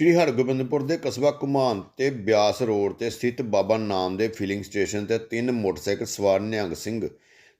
ਸ਼੍ਰੀ ਹਰਗੋਬਿੰਦਪੁਰ ਦੇ ਕਸਬਾ ਘੁਮਾਨ ਤੇ ਬਿਆਸ ਰੋਡ ਤੇ ਸਥਿਤ ਬਾਬਾ ਨਾਮ ਦੇ ਫਿਲਿੰਗ ਸਟੇਸ਼ਨ ਤੇ ਤਿੰਨ ਮੋਟਰਸਾਈਕਲ ਸਵਾਰ ਨਿਹੰਗ ਸਿੰਘ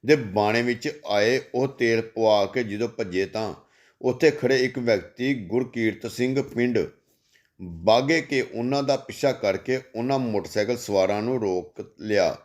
ਦੇ ਬਾਣੇ ਵਿੱਚ ਆਏ। ਉਹ ਤੇਲ ਪਵਾ ਕੇ ਜਦੋਂ ਭੱਜੇ ਤਾਂ ਉੱਥੇ ਖੜੇ ਇੱਕ ਵਿਅਕਤੀ ਗੁਰਕੀਰਤ ਸਿੰਘ ਪਿੰਡ ਬਾਗੇ ਕੇ ਉਹਨਾਂ ਦਾ ਪਿੱਛਾ ਕਰਕੇ ਉਹਨਾਂ ਮੋਟਰਸਾਈਕਲ ਸਵਾਰਾਂ ਨੂੰ ਰੋਕ ਲਿਆ।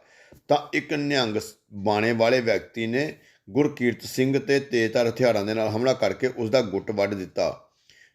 ਤਾਂ ਇੱਕ ਨਿਹੰਗ ਬਾਣੇ ਵਾਲੇ ਵਿਅਕਤੀ ਨੇ ਗੁਰਕੀਰਤ ਸਿੰਘ ਤੇ ਤੇਜ਼ਧਾਰ ਹਥਿਆਰਾਂ ਦੇ ਨਾਲ ਹਮਲਾ ਕਰਕੇ ਉਸ ਦਾ ਗੁੱਟ ਵੱਢ ਦਿੱਤਾ।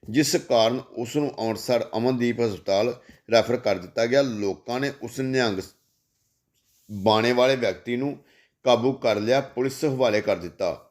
ਜਿਸ ਕਾਰਨ ਉਸ ਨੂੰ ਅੰਮ੍ਰਿਤਸਰ ਅਮਨਦੀਪ ਹਸਪਤਾਲ ਰੈਫਰ ਕਰ ਦਿੱਤਾ ਗਿਆ। ਲੋਕਾਂ ਨੇ ਉਸ ਨਿਹੰਗ ਬਾਣੇ ਵਾਲੇ ਵਿਅਕਤੀ ਨੂੰ ਕਾਬੂ ਕਰ ਲਿਆ। ਪੁਲਿਸ ਹਵਾਲੇ ਕਰ ਦਿੱਤਾ।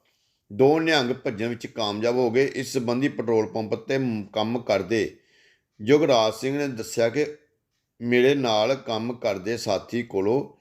ਦੋ ਨਿਹੰਗ ਭੱਜਣ ਵਿੱਚ ਕਾਮਯਾਬ ਹੋ ਗਏ। ਇਸ ਸੰਬੰਧੀ ਪੈਟਰੋਲ ਪੰਪ ਤੇ ਕੰਮ ਕਰਦੇ ਜੁਗਰਾਜ ਸਿੰਘ ਨੇ ਦੱਸਿਆ ਕਿ ਮੇਰੇ ਨਾਲ ਕੰਮ ਕਰਦੇ ਸਾਥੀ ਕੋਲੋਂ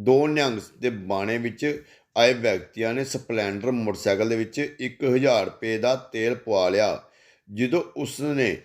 ਦੋ ਨਿਹੰਗ ਦੇ ਬਾਣੇ ਵਿੱਚ ਆਏ ਵਿਅਕਤੀਆਂ ਨੇ ਸਪਲੈਂਡਰ ਮੋਟਰਸਾਈਕਲ ਦੇ ਵਿੱਚ 1000 ਰੁਪਏ ਦਾ ਤੇਲ ਪਵਾ ਲਿਆ। ਜਦੋਂ ਉਸ ਨੇ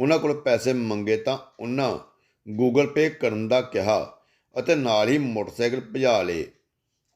ਉਹਨਾਂ ਕੋਲ ਪੈਸੇ ਮੰਗੇ ਤਾਂ ਉਹਨਾਂ ਗੂਗਲ ਪੇ ਕਰਨ ਦਾ ਕਿਹਾ ਅਤੇ ਨਾਲ ਹੀ ਮੋਟਰਸਾਈਕਲ ਭਜਾ ਲਏ।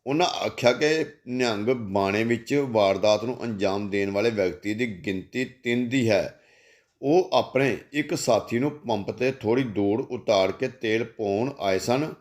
ਉਹਨਾਂ ਆਖਿਆ ਕਿ ਨਿਹੰਗ ਬਾਣੇ ਵਿੱਚ ਵਾਰਦਾਤ ਨੂੰ ਅੰਜਾਮ ਦੇਣ ਵਾਲੇ ਵਿਅਕਤੀ ਦੀ ਗਿਣਤੀ ਤਿੰਨ ਦੀ ਹੈ। ਉਹ ਆਪਣੇ ਇੱਕ ਸਾਥੀ ਨੂੰ ਪੰਪ ਤੇ ਥੋੜੀ ਦੂਰ ਉਤਾਰ ਕੇ ਤੇਲ ਪਾਉਣ ਆਏ ਸਨ।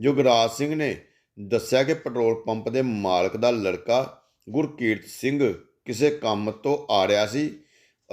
ਜੁਗਰਾਜ ਸਿੰਘ ਨੇ ਦੱਸਿਆ ਕਿ ਪੈਟਰੋਲ ਪੰਪ ਦੇ ਮਾਲਕ ਦਾ ਲੜਕਾ ਗੁਰਕੀਰਤ ਸਿੰਘ ਕਿਸੇ ਕੰਮ ਤੋਂ ਆ ਰਿਹਾ ਸੀ।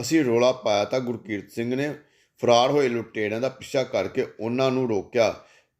ਅਸੀਂ ਰੋਲਾ ਪਾਇਆ ਤਾਂ ਗੁਰਕੀਰਤ ਸਿੰਘ ਨੇ ਫਰਾਰ ਹੋਏ ਲੁਟੇਰਿਆਂ ਦਾ ਪਿੱਛਾ ਕਰਕੇ ਉਹਨਾਂ ਨੂੰ ਰੋਕਿਆ।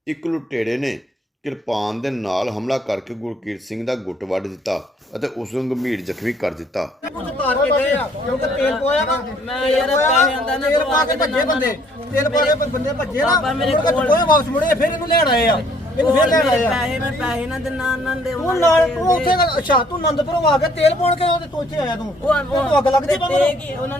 ਇੱਕ ਲੁਟੇਰੇ ਨੇ ਕਿਰਪਾਨ ਦੇ ਨਾਲ ਹਮਲਾ ਕਰਕੇ ਗੁਰਕੀਰਤ ਸਿੰਘ ਦਾ ਗੁੱਟ ਵੱਢ ਦਿੱਤਾ ਅਤੇ ਉਸ ਨੂੰ ਗੰਭੀਰ ਜ਼ਖਮੀ ਕਰ ਦਿੱਤਾ। ਕੁਝ ਤਾਰ ਕੇ ਗਏ ਆ ਕਿਉਂਕਿ ਤੇਲ ਪੋਇਆ ਵਾ। ਮੈਂ ਯਾਰ ਪੈਸਿਆਂ ਦਾ ਨਾ ਤੇਲ ਪਾ ਕੇ ਪਵਾ ਕੇ ਭੱਜੇ ਬੰਦੇ। ਤੇਲ ਪਾ ਕੇ ਬੰਦੇ ਭੱਜੇ ਨਾ। ਬਾਬਾ ਮੇਰੇ ਮੁੜ ਕੇ ਕੋਲ- ਕੋਈ ਵਾਪਸ ਮੁੜੇ ਫਿਰ ਇਹਨੂੰ ਲੈਣ ਆਏ ਆ। ਇਹਨੂੰ ਫਿਰ ਲੈਣ ਆਏ ਆ ਪੈਸੇ ਮੈਂ ਪੈਸੇ ਨਾ ਦਿਨਾ ਉਹਨਾਂ ਦੇ ਤੂੰ ਨਾਲ ਤੂੰ ਉੱਥੇ ਦਾ- ਅੱਛਾ ਤੂੰ ਆਨੰਦਪੁਰੋਂ ਆ ਕੇ ਤੇਲ ਪਾਉਣ ਕੇ ਉਹਦੇ ਤੋਂ ਇੱਥੇ ਆਇਆ ਤੂੰ। ਉਹ ਤੂੰ ਅੱਗ ਲੱਗਦੀ ਤੇ ਬੰਦੇ ਕੀ ਉਹਨਾਂ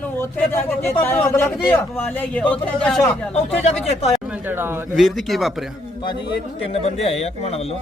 ਨੂੰ ਉੱਥੇ ਜਾ ਕੇ ਨੂੰ ਚੇਤਾ ਪਾਪਾ ਨੂੰ ਅੱਗ ਲੱਗਦੀ ਆ। ਪਵਾ ਲਿਆਈਏ ਉੱਥੇ ਜਾ ਅੱਛਾ ਕੇ ਉੱਥੇ ਜਾ ਕੇ ਚੇਤਾ ਆਇਆ। ਮਿੰਟ ਡਾ ਵੀਰ ਜੀ ਕੀ ਵਾਪਰਿਆ? ਭਾਜੀ ਇਹ ਤਿੰਨ ਬੰਦੇ ਆਏ ਆ ਘਮਾਣਾ ਵੱਲੋਂ।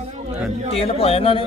ਤੇਲ ਪਵਾਇਆ ਇਹਨਾਂ ਨੇ।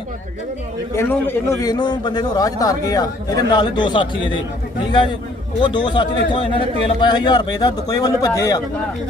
ਇਹਨੂੰ ਇਹਨੂੰ ਵੀ ਇਹਨੂੰ ਬੰਦੇ ਨੂੰ ਰਾਹ 'ਚ ਤਾਰ ਗਏ ਆ। ਇਹਦੇ ਨਾਲ ਦੋ ਸਾਥੀ ਇਹਦੇ। ਠੀਕ ਆ ਜੀ? ਉਹ ਦੋ ਸਾਥੀ ਨੇ ਇੱਥੋਂ ਇਹਨਾਂ ਨੇ ਤੇਲ ਪਾਇਆ 1000 ਰੁਪਏ ਦਾ ਦੁਕੋਏ ਵੱਲ ਭੱਜੇ ਆ।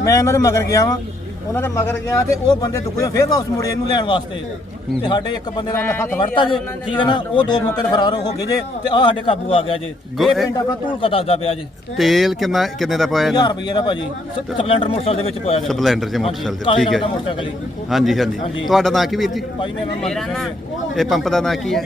ਮੈਂ ਇਹਨਾਂ ਦੇ ਮਗਰ ਗਿਆ ਵਾਂ। ਉਹਨਾਂ ਦੇ ਮਗਰ ਗਿਆ ਤੇ ਉਹ ਬੰਦੇ ਦੁਕੋਏ ਫੇਰ ਵਾਪਸ ਮੁੜੇ ਇਹਨੂੰ ਲੈਣ ਵਾਸਤੇ। ਤੇ ਸਾਡੇ ਇੱਕ ਬੰਦੇ ਦਾ ਉਹਨੇ ਹੱਥ ਵੜਤਾ ਜੇ ਠੀਕ ਹੈ ਨਾ? ਉਹ ਦੋ ਮੌਕੇ ਤੇ ਫਰਾਰ ਹੋ ਗਏ ਜੇ ਤੇ ਆ ਸਾਡੇ ਕਾਬੂ ਆ ਗਿਆ ਜੇ। ਇਹ ਪਿੰਡ ਆਪਣਾ ਧੂਲਕਾ ਦੱਸਦਾ ਪਿਆ ਜੇ। ਤੇਲ ਕਿੰਨਾ ਕਿੰਨੇ ਦਾ ਪਾਇਆ 1000 ਰੁਪਏ ਦਾ ਭਾਜੀ। ਸਪਲੈਂਡਰ ਮੋਟਰਸਾਈਕਲ ਦੇ ਵਿੱਚ ਪਾਇਆ ਗਿਆ। ਸਪਲੈਂਡਰ 'ਚ ਮੋਟਰਸਾਈਕਲ ਤੇ ਠੀਕ ਹੈ। ਹਾਂਜੀ ਹਾਂਜੀ। ਤੁਹਾਡਾ ਨਾਂ ਕੀ ਵੀਰ ਜੀ? ਭਾਈ ਮੇਰਾ ਨਾਮ ਇਹ ਪੰਪ ਦਾ ਨਾਂ ਕੀ ਹੈ?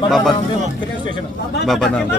ਬਾਬਾ ਨਾਮ ਕਿਹੜੇ ਸਟੇਸ਼ਨ। ਬਾਬਾ ਨਾਮ ਦਾ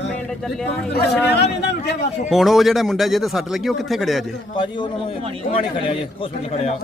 ਪਿੰਡ ਚੱਲਿਆ ਹੁਣ ਉਹ ਜਿਹੜਾ ਮੁੰਡਾ ਜਿਹਦੇ ਸੱਟ ਲੱਗੀ ਉਹ ਕਿੱਥੇ ਖੜਿਆ ਜੇ? ਭਾਜੀ ਉਹਨੂੰ ਕੁਮਾਣੀ ਖੜਿਆ ਜੇ ਹਸਪੀਟਲ ਖੜਿਆ।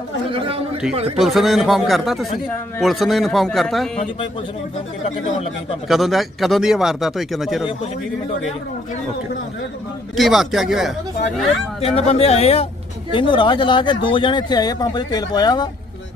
ਠੀਕ ਤੇ ਪੁਲਿਸ ਨੂੰ ਇਨਫਾਰਮ ਕਰਤਾ ਤੁਸੀਂ? ਪੁਲਿਸ ਨੂੰ ਇਨਫਾਰਮ ਕਰਤਾ? ਹਾਂਜੀ ਭਾਈ ਪੁਲਿਸ ਨੂੰ ਫੋਨ ਕੀਤਾ ਕਿਤੇ ਹੋਣ ਲੱਗੇ ਪੰਪ ਕਦੋਂ ਦਾ ਕਦੋਂ ਦੀ ਇਹ ਵਾਰਦਾਤ ਹੋਈ? ਕਿੰਨਾ ਚਿਰ ਹੋ ਇਹ ਕੁਝ 20 ਮਿੰਟ ਹੋ ਗਏ ਜੀ। ਓਕੇ ਕੀ ਵਾਕਿਆ ਕੀ ਹੋਇਆ? ਭਾਜੀ ਇਹ ਤਿੰਨ ਬੰਦੇ ਆਏ ਆ। ਇਹਨੂੰ ਰਾਹ ਚਲਾ ਕੇ ਦੋ ਜਣੇ ਇੱਥੇ ਆਏ ਆ, ਪੰਪ 'ਚ ਤੇਲ ਪਵਾਇਆ ਵਾ।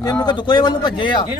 ਤੇ ਮੁਕ ਦੁਕੋਏ ਵੱਲ ਨੂੰ ਭੱਜੇ ਆ। ਤੇ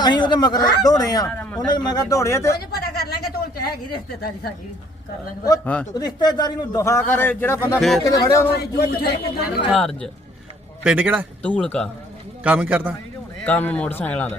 ਅਸੀਂ ਉਹਦੇ ਮਗਰ ਦੌੜੇ ਆ। ਉਹਨਾਂ ਦੇ ਮਗਰ ਦੌੜੇ ਆ ਤੇ ਪਤਾ ਕਰ ਲਾਂਗੇ ਤੂੰ ਚ ਹੈਗੀ ਰਿਸ਼ਤੇਦਾਰੀ ਸਾਡੀ ਕਰ ਲਾਂਗੇ। ਰਿਸ਼ਤੇਦਾਰੀ ਨੂੰ ਦਫਾ ਕਰੇ ਜਿਹੜਾ ਬੰਦਾ ਮੌਕੇ ਤੇ ਫੜਿਆ ਉਹਨੂੰ ਚਾਰਜ। ਪਿੰਡ ਕਿਹੜਾ? ਧੂਲਕਾ। ਕੰਮ ਹੀ ਕਰਦਾ? ਕੰਮ ਮੋਟਰਸਾਈਕਲਾਂ ਦਾ।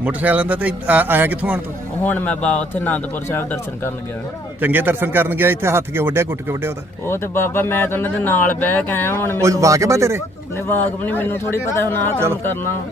ਮੋਟਰਸਾਈਕਲਾਂ ਦਾ ਤੇ ਆ- ਆਇਆ ਕਿੱਥੋਂ ਆਣ ਤੂੰ? ਹੁਣ ਮੈਂ ਬਾ ਉੱਥੇ ਆਨੰਦਪੁਰ ਸਾਹਿਬ ਦਰਸ਼ਨ ਕਰਨ ਗਿਆ। ਚੰਗੇ ਦਰਸ਼ਨ ਕਰਨ ਗਿਆ ਇੱਥੇ ਹੱਥ ਕੇ ਵੱਢਿਆ ਕੁੱਟ ਕੇ ਵੱਢਿਆ ਉਹਦਾ? ਉਹ ਤੇ ਬਾਬਾ ਮੈਂ ਤਾਂ ਉਹਨਾਂ ਦੇ ਨਾਲ ਬਹਿ ਕੇ ਆਇਆ ਹੁਣ ਉਹ ਵਾਕਿਬ ਆ ਤੇਰੇ? ਨੇ ਵਾਕਬ ਨਹੀਂ ਮੈਨੂੰ ਥੋੜੀ ਪਤਾ ਹੁਣ ਆਹ ਕੰਮ ਕਰਨਾ।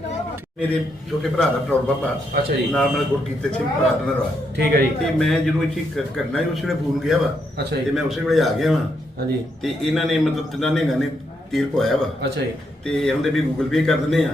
ਮੇਰੇ ਛੋਟੇ ਭਰਾ ਦਾ ਪੰਪ ਆ। ਅੱਛਾ ਜੀ। ਨਾਲ ਮੇਰਾ ਗੁਰਕੀਰਤ ਸਿੰਘ ਪਾਰਟਨਰ ਵਾ ਠੀਕ ਹੈ ਜੀ। ਤੇ ਮੈਂ ਜਦੋਂ ਇੱਥੇ ਕ- ਕਰਨਾ ਸੀ ਉਸ ਵੇਲੇ ਫੋਨ ਗਿਆ ਵਾ। ਅੱਛਾ ਜੀ। ਤੇ ਮੈਂ ਉਸੇ ਵੇਲੇ ਆ ਗਿਆ ਵਾ। ਹਾਂਜੀ। ਤੇ ਇਹਨਾਂ ਨੇ ਮਤਲਬ ਤਿੰਨਾਂ ਨੇ ਨੇ ਤੀਰ ਪਵਾਇਆ ਵਾ। ਅੱਛਾ ਜੀ। ਤੇ ਉਹਦੇ ਵੀ ਗੂਗਲ ਪੇ ਕਰ ਦਿੰਦੇ ਆ।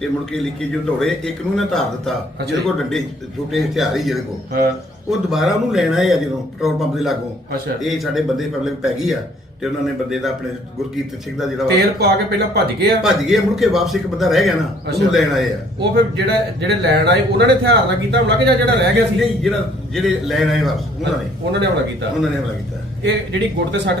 ਤੇ ਮੁੜ ਕੇ ਲਿਖੀ ਜੋ ਦੌੜੇ ਇੱਕ ਨੂੰ ਨਾ ਧਾਰ ਦਿੱਤਾ। ਜਿਹਦੇ। ਕੋਲ ਡੰਡੇ ਛੋਟੇ ਹਥਿਆਰ ਹੀ ਜਿਹਦੇ ਕੋਲ। ਹਾਂ। ਉਹ ਦੁਬਾਰਾ ਉਹਨੂੰ ਲੈਣ ਆ ਜਦੋਂ ਪੈਟਰੋਲ ਪੰਪ ਦੇ ਲਾਗੋਂ। ਅੱਛਾ। ਇਹ ਸਾਡੇ ਬੰਦੇ ਪਬਲਿਕ ਪੈ ਗਈ ਆ। ਤੇ ਉਹਨਾਂ ਨੇ ਬੰਦੇ ਦਾ ਆਪਣੇ ਗੁਰਕੀਰਤ ਸਿੰਘ ਦਾ ਜਿਹੜਾ ਤੇਲ ਪਾ ਕੇ ਪਹਿਲਾਂ ਭੱਜ ਗਏ ਆ। ਭੱਜ ਗਏ ਮੁੜ ਕੇ ਵਾਪਸ ਇੱਕ ਬੰਦਾ ਰਹਿ ਗਿਆ ਨਾ ਉਹਨੂੰ। ਲੈਣ ਆਏ ਆ। ਉਹ ਫਿਰ ਜਿਹੜਾ ਜਿਹੜੇ ਲੈਣ ਆਏ ਉਹਨਾਂ ਨੇ ਹਥਿਆਰ ਨਾਲ ਕੀਤਾ ਹਮਲਾ ਕਿ ਜਾਂ ਜਿਹੜਾ ਰਹਿ ਗਿਆ ਸੀ? ਨਹੀਂ ਜਿਹੜਾ ਜਿਹੜੇ ਲੈਣ ਆਏ ਵਾਪਸ ਉਹਨਾਂ ਨੇ। ਉਹਨਾਂ ਨੇ ਹਮਲਾ ਕੀਤਾ। ਉਹਨਾਂ ਨੇ ਹਮਲਾ ਕੀਤਾ। ਇਹ ਜਿਹੜੀ ਗੁੱਟ ਤੇ ਸੱਟ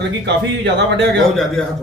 ਲੱਗੀ ਕਾਫੀ ਜ਼ਿਆਦਾ ਬਹੁਤ ਗਿਆ। ਜ਼ਿਆਦਾ ਹੱਥ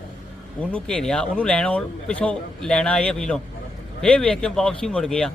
ਉਹਨੂੰ ਘੇਰਿਆ ਉਹਨੂੰ ਲੈਣ ਆਉਣ- ਪਿੱਛੋਂ ਲੈਣ ਆਏ ਆ ਪੀਲੋਂ ਫੇਰ ਵੇਖ ਕੇ ਵਾਪਸੀ ਮੁੜ ਗਿਆ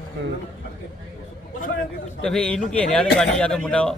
ਤੇ ਫੇਰ ਇਹਨੂੰ ਘੇਰਿਆ ਤੇ ਗਾੜੀ ਆ ਕੇ ਮੁੰਡਾ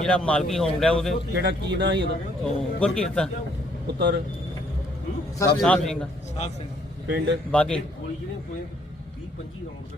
ਜਿਹੜਾ ਮਾਲਕੀ ਹੋਮ ਦਾ ਉਹਦੇ ਕਿਹੜਾ ਕੀ ਨਾਂ ਸੀ ਉਹਦਾ? ਉਹ ਗੁਰਕੀਰਤ ਪੁੱਤਰ? ਸਾਹਿਬ ਸਿੰਘ। ਪਿੰਡ? ਬਾਗੇ।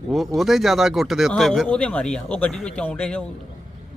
ਉਹ ਉਹਦੇ ਜ਼ਿਆਦਾ ਗੁੱਟ ਦੇ ਹਾਂ ਉੱਤੇ ਫਿਰ? ਉਹਦੇ ਮਾਰੀ ਆ। ਉਹ ਗੱਡੀ ਦੇ ਵਿੱਚ ਆਉਂਦੇ ਸੀ ਉਹ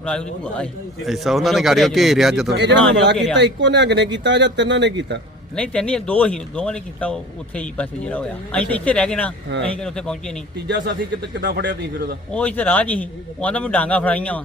ਨਾਲ ਉਹਦੀ ਭੂਆ ਐਸਾ ਉਹਨਾਂ ਨੇ ਗਾੜੀਆਂ ਘੇਰਿਆ ਜਦੋਂ। ਇਹ ਜਿਹੜਾ ਹਾਂ, ਹਮਲਾ। ਕੀਤਾ ਇੱਕੋ ਨਿਹੰਗ ਨੇ ਕੀਤਾ ਜਾਂ ਤਿੰਨਾਂ ਨੇ ਕੀਤਾ? ਨਹੀਂ ਤੈਨੂੰ ਦੋ ਹੀ ਦੋਵਾਂ ਨੇ ਕੀਤਾ ਉਹ ਉੱਥੇ ਹੀ ਬਸ ਜਿਹੜਾ ਹੋਇਆ। ਅਸੀਂ ਤਾਂ ਇੱਥੇ ਰਹਿ ਗਏ ਨਾ। ਅਸੀਂ ਕਿ ਉੱਥੇ ਪਹੁੰਚੇ ਨਹੀਂ। ਤੀਜਾ ਸਾਥੀ ਕਿੱਦਾਂ ਫੜਿਆ ਤੁਸੀਂ ਫਿਰ ਉਹਦਾ? ਉਹ ਇੱਥੇ ਰਾਹ ਹੀ ਉਹ ਆਂਦਾ ਮੈਂ ਡਾਂਗਾ ਫੜਾਈਆਂ ਵਾ।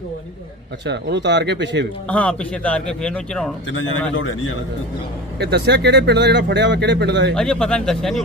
ਅੱਛਾ ਉਹਨੂੰ ਤਾਰ ਕੇ ਪਿੱਛੇ ਵੀ? ਹਾਂ ਪਿੱਛੇ ਤਾਰ ਕੇ ਫੇਰ ਨੂੰ ਚੜਾਉਣ। ਤਿੰਨ ਜਣੇ ਦੌੜਿਆ ਨਹੀਂ ਜਾਣਾ। ਇਹ ਦੱਸਿਆ ਕਿਹੜੇ ਪਿੰਡ ਦਾ ਜਿਹੜਾ ਫੜਿਆ ਵਾ ਕਿਹੜੇ ਪਿੰਡ ਦਾ ਇਹ? ਅਜੇ ਪਤਾ ਨਹੀਂ ਦੱਸਿਆ ਨਹੀਂ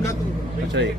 ਅੱਛਾ ਜੀ।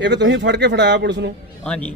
ਇਹ ਵੀ ਤੁਸੀਂ ਫੜ ਕੇ ਫੜਾਇਆ ਪੁਲਿਸ ਨੂੰ? ਹਾਂਜੀ।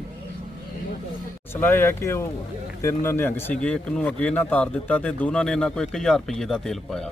ਮਸਲਾ ਇਹ ਹੈ ਕਿ ਉਹ ਤਿੰਨ ਨਿਹੰਗ ਸੀਗੇ ਇੱਕ ਨੂੰ ਅੱਗੇ ਇਹਨਾਂ ਤਾਰ ਦਿੱਤਾ ਤੇ ਦੋਨਾਂ ਨੇ ਇਹਨਾਂ ਕੋਲ 1000 ਰੁਪਏ ਦਾ ਤੇਲ ਪਾਇਆ।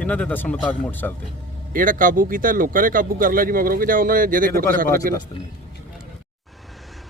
ਇਹਨਾਂ ਦੇ ਦੱਸਣ ਮੁਤਾਬਕ ਮੋਟਰਸਾਈਕਲ ਤੇ। ਇਹ ਜਿਹੜਾ ਕਾਬੂ ਕੀਤਾ ਲੋਕਾਂ ਨੇ ਕਾਬੂ ਕਰ ਲਿਆ ਜੀ ਮਗਰੋਂ ਕਿ ਜਾਂ ਉਹਨਾਂ ਨੇ ਜਿਹਦੇ ਇਹਦੇ ਗੁੱਟ ਬਾਰੇ ਬਾਅਦ ਚ ਲੱਗੀ ਦੱਸ ਦਿੰਦੇ ਹਾਂ।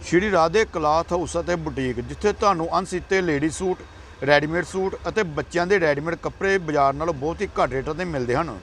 ਸ਼੍ਰੀ ਰਾਧੇ ਕਲਾਥ ਹਾਊਸ ਅਤੇ ਬੁਟੀਕ ਜਿੱਥੇ ਤੁਹਾਨੂੰ ਅਣਸੀਤੇ ਲੇਡੀ ਸੂਟ ਰੈਡੀਮੇਡ ਸੂਟ ਅਤੇ ਬੱਚਿਆਂ ਦੇ ਰੈਡੀਮੇਡ ਕੱਪੜੇ ਬਾਜ਼ਾਰ ਨਾਲੋਂ ਬਹੁਤ ਹੀ ਘੱਟ ਰੇਟਾਂ ਤੇ ਮਿਲਦੇ ਹਨ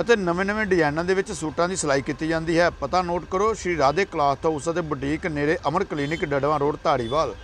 ਅਤੇ ਨਵੇਂ-ਨਵੇਂ ਡਿਜ਼ਾਈਨਾਂ ਦੇ ਵਿੱਚ ਸੂਟਾਂ ਦੀ ਸਿਲਾਈ ਕੀਤੀ ਜਾਂਦੀ ਹੈ। ਪਤਾ ਨੋਟ ਕਰੋ ਸ਼੍ਰੀ ਰਾਧੇ ਕਲਾਥ ਹਾਊਸ ਅਤੇ ਬੁਟੀਕ ਨੇੜੇ ਅਮਰ ਕਲੀਨਿਕ ਡੜਵਾ ਰੋਡ ਧਾਰੀਵਾਲ।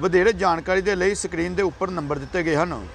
ਵਧੇਰੇ ਜਾਣਕਾਰੀ ਦੇ ਲਈ ਸਕਰੀਨ ਦੇ ਉੱਪਰ ਨੰਬਰ ਦਿੱਤੇ ਗਏ ਹਨ।